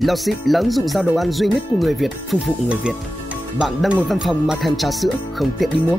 Lawship là ứng dụng giao đồ ăn duy nhất của người Việt phục vụ người Việt. Bạn đang ngồi văn phòng mà thèm trà sữa không tiện đi mua.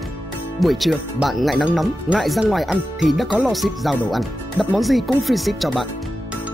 Buổi trưa, bạn ngại nắng nóng, ngại ra ngoài ăn thì đã có Lawship giao đồ ăn. Đặt món gì cũng free ship cho bạn.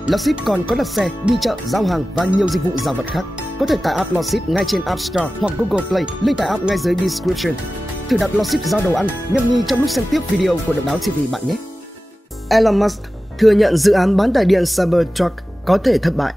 Lawship còn có đặt xe, đi chợ, giao hàng và nhiều dịch vụ giao vật khác. Có thể tải app Lawship ngay trên App Store hoặc Google Play, link tải app ngay dưới description. Thử đặt Lawship giao đồ ăn, nhâm nhi trong lúc xem tiếp video của Độc Đáo TV bạn nhé. Elon Musk thừa nhận dự án bán tải điện Cybertruck có thể thất bại.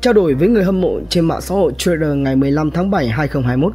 Trao đổi với người hâm mộ trên mạng xã hội Twitter ngày 15 tháng 7 2021,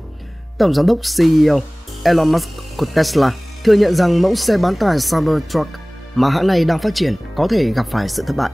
Tổng giám đốc CEO Elon Musk của Tesla thừa nhận rằng mẫu xe bán tải Cybertruck mà hãng này đang phát triển có thể gặp phải sự thất bại.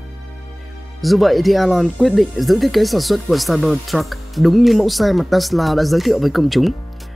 Dù vậy thì Elon quyết định giữ thiết kế sản xuất của Cybertruck đúng như mẫu xe mà Tesla đã giới thiệu với công chúng.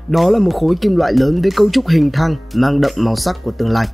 Đó là một khối kim loại lớn với cấu trúc hình thang mang đậm màu sắc của tương lai.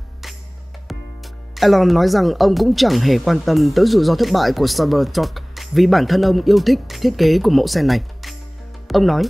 Elon nói rằng ông cũng chẳng hề quan tâm tới rủi ro thất bại của Cybertruck vì bản thân ông yêu thích thiết kế của mẫu xe này. Ông nói,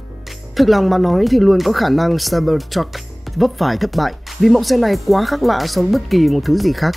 thực lòng mà nói thì luôn có khả năng Cybertruck vấp phải thất bại vì mẫu xe này quá khác lạ so với bất kỳ một thứ gì khác.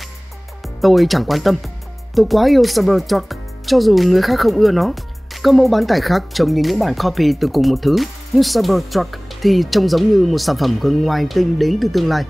Tôi chẳng quan tâm. Tôi quá yêu Cybertruck cho dù người khác không ưa nó. Các mẫu bán tải khác trông như những bản copy từ cùng một thứ, nhưng Cybertruck thì trông giống như một sản phẩm gần ngoài tinh đến từ tương lai.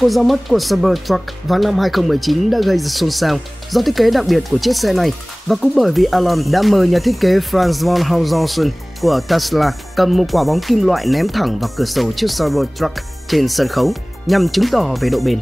cô ra mắt của Cybertruck vào năm 2019 đã gây ra xôn xao do thiết kế đặc biệt của chiếc xe này và cũng bởi vì Elon đã mời nhà thiết kế Franz von Hausen của Tesla cầm một quả bóng kim loại ném thẳng vào cửa sổ chiếc Cybertruck trên sân khấu nhằm chứng tỏ về độ bền.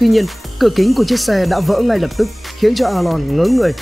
Tuy nhiên, cửa kính của chiếc xe đã vỡ ngay lập tức khiến cho Elon ngớ người.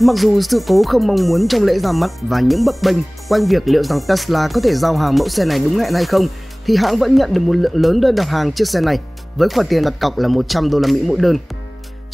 Mặc dù sự cố không mong muốn trong lễ ra mắt và những bấp bênh quanh việc liệu rằng Tesla có thể giao hàng mẫu xe này đúng hẹn hay không thì hãng vẫn nhận được một lượng lớn đơn đặt hàng chiếc xe này với khoản tiền đặt cọc là 100 đô la Mỹ mỗi đơn.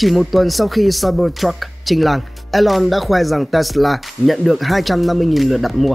Chỉ một tuần sau khi Cybertruck trình làng, Elon đã khoe rằng Tesla nhận được 250.000 lượt đặt mua.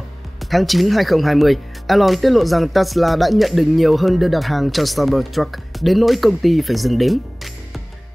Tháng 9 2020, Elon tiết lộ rằng Tesla đã nhận được nhiều hơn đơn đặt hàng cho Cybertruck đến nỗi công ty phải dừng đếm.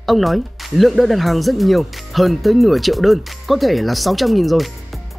Ông nói, lượng đơn đặt hàng rất nhiều, hơn tới nửa triệu đơn, có thể là 600.000 rồi.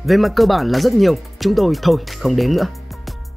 Về mặt cơ bản là rất nhiều, chúng tôi thôi không đếm nữa.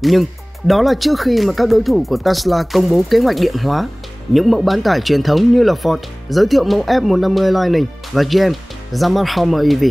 Nhưng đó là trước khi mà các đối thủ của Tesla công bố kế hoạch điện hóa. Những mẫu bán tải truyền thống như là Ford giới thiệu mẫu F150 Lightning và GM ra Hummer EV.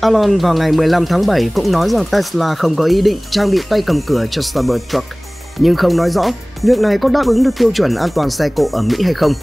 Elon vào ngày 15 tháng 7 cũng nói rằng Tesla không có ý định trang bị tay cầm cửa cho Cybertruck, nhưng không nói rõ việc này có đáp ứng được tiêu chuẩn an toàn xe cộ ở Mỹ hay không.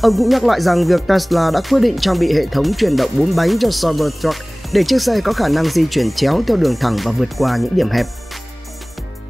Ông cũng nhắc lại rằng việc Tesla đã quyết định trang bị hệ thống chuyển động 4 bánh cho Cybertruck để chiếc xe có khả năng di chuyển chéo theo đường thẳng và vượt qua những điểm hẹp.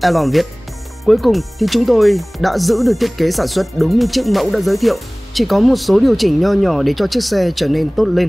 Elon viết, Cuối cùng thì chúng tôi đã giữ được thiết kế sản xuất đúng như chiếc mẫu đã giới thiệu, chỉ có một số điều chỉnh nho nhỏ để cho chiếc xe trở nên tốt lên.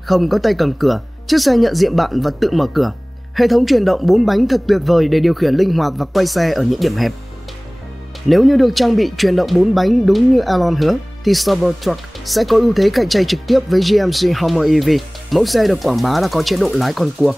Không có tay cầm cửa, chiếc xe nhận diện bạn và tự mở cửa. Hệ thống truyền động 4 bánh thật tuyệt vời để điều khiển linh hoạt và quay xe ở những điểm hẹp. Nếu như được trang bị truyền động 4 bánh đúng như Elon hứa, thì Cybertruck sẽ có ưu thế cạnh tranh trực tiếp với GMC Hummer EV, mẫu xe được quảng bá là có chế độ lái con cua.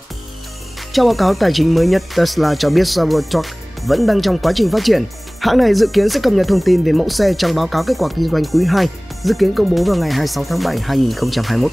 Trong báo cáo tài chính mới nhất, Tesla cho biết Cybertruck vẫn đang trong quá trình phát triển. Hãng này dự kiến sẽ cập nhật thông tin về mẫu xe trong báo cáo kết quả kinh doanh quý 2, dự kiến công bố vào ngày 26 tháng 7 2021.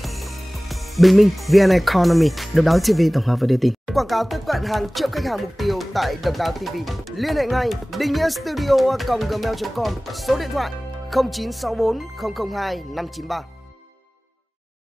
Bình Minh, VN Economy, Độc Đáo TV tổng hợp và đưa tin. Quảng cáo tiếp cận hàng triệu khách hàng mục tiêu tại Độc Đáo TV. Liên hệ ngay Đinh Nghĩa Studio gmail.com, số điện thoại 0964 002 593.